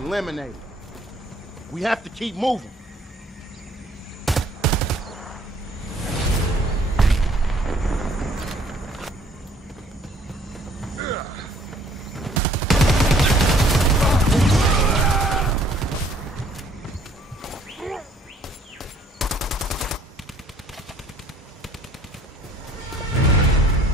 eliminated. We have to keep moving.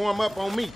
Form up on me.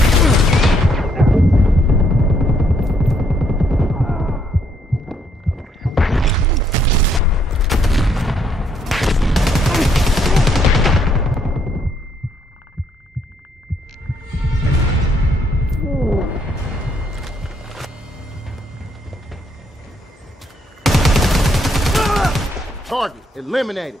Eliminated.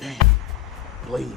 Damn. Bleed.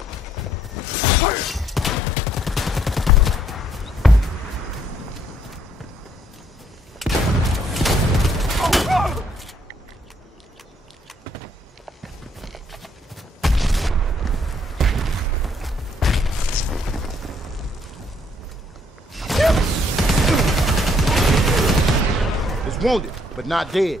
Wounded, but not dead.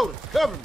controller. Cover me.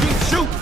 Keep shooting.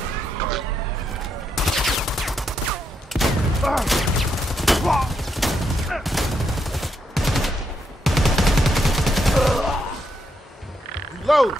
Reload.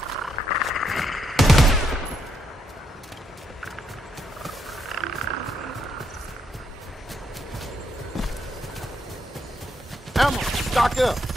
Ammo, stock up.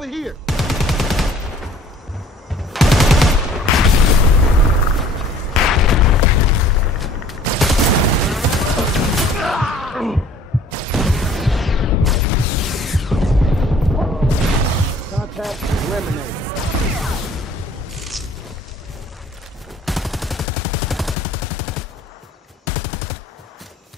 Over here. Contact eliminated.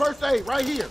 First aid right here.